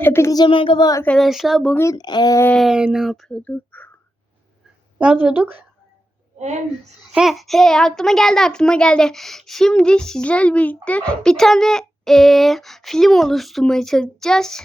Hepinize merhaba arkadaşlar. Bugün eee ne yapıyorduk? Ne yapıyorduk? He, he aklıma geldi aklıma geldi. Şimdi sizlerle birlikte bir tane eee, film oluşturmaya çalışacağız.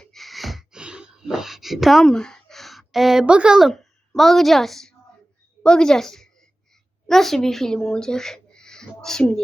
Tamam mı? Eee, bakalım. Bakacağız. Bakacağız. Nasıl bir film olacak? Şimdi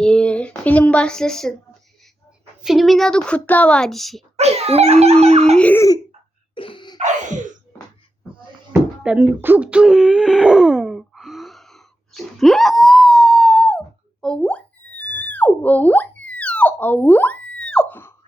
film başlasın. Filmin adı Kurtlar Vadisi. Ben bir korktum.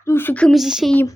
Dur şu kırmızı şeyim.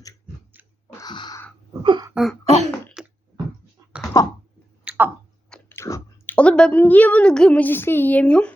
Oğlum ben niye bunu kırmızı şey yiyemiyorum?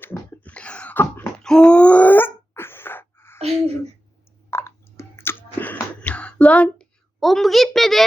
Lan o mu gitmedi?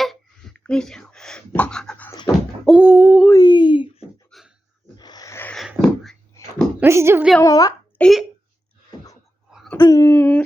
Neyse. Oy. Nasıl zıplıyorum ama? Hmm,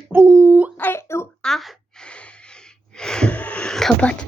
ah. Kapat.